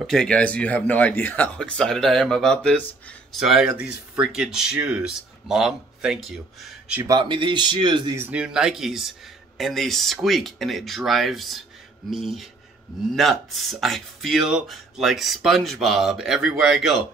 Okay, guys, you have no idea how excited I am about this. So I got these freaking shoes. Mom, thank you. She bought me these shoes, these new Nikes, and they squeak, and it drives me nuts. I feel like SpongeBob everywhere I go.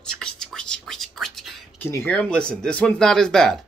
Can you hear them? Listen, this one's not as bad.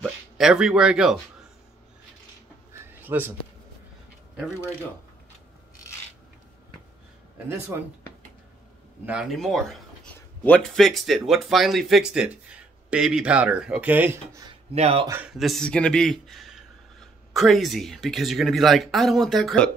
But everywhere I go, listen everywhere I go. And this one, not anymore. What fixed it? What finally fixed it? Baby powder, okay? Now, this is gonna be crazy because you're gonna be like, I don't want that crap.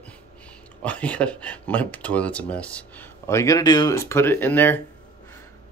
My toilet's a mess. All you gotta do is put it in there,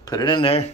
put it in there,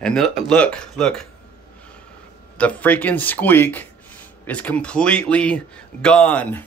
and uh, look, look, the freaking squeak is completely gone.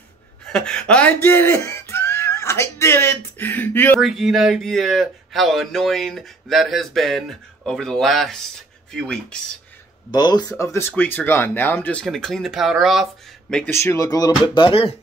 I did it! I did it! You have freaking idea how annoying that has been over the last few weeks. Both of the squeaks are gone. Now I'm just gonna clean the powder off, make the shoe look a little bit better,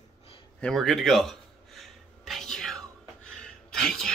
and we're good to go. Thank you. Thank you.